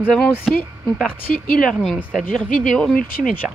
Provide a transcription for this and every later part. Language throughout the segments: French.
Nous avons aussi une partie e-learning, c'est-à-dire vidéo multimédia.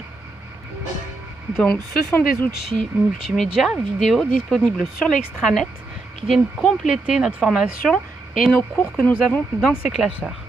Donc ce sont des outils multimédia, vidéo disponibles sur l'extranet qui viennent compléter notre formation et nos cours que nous avons dans ces classeurs.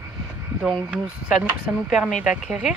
Donc ça, nous permet d'acquérir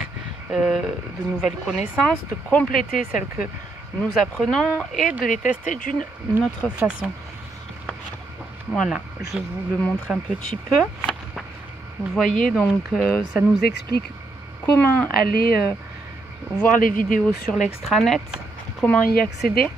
euh, de nouvelles connaissances, de compléter celles que nous apprenons et de les tester d'une autre façon. Voilà, je vous le montre un petit peu. Vous voyez, donc euh, ça nous explique comment aller euh, voir les vidéos sur l'extranet, comment y accéder.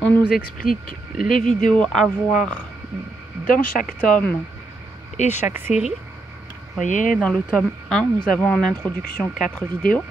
On nous explique les vidéos à voir dans chaque tome et chaque série. Vous voyez, dans le tome 1, nous avons en introduction 4 vidéos.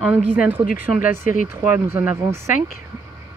En guise d'introduction de la série 3, nous en avons 5.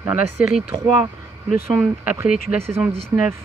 Dans la série 3, leçon après l'étude de la saison 19,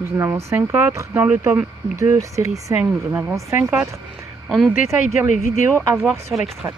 nous en avons 5 autres. Dans le tome 2, série 5, nous en avons 5 autres. On nous détaille bien les vidéos à voir sur l'extrait.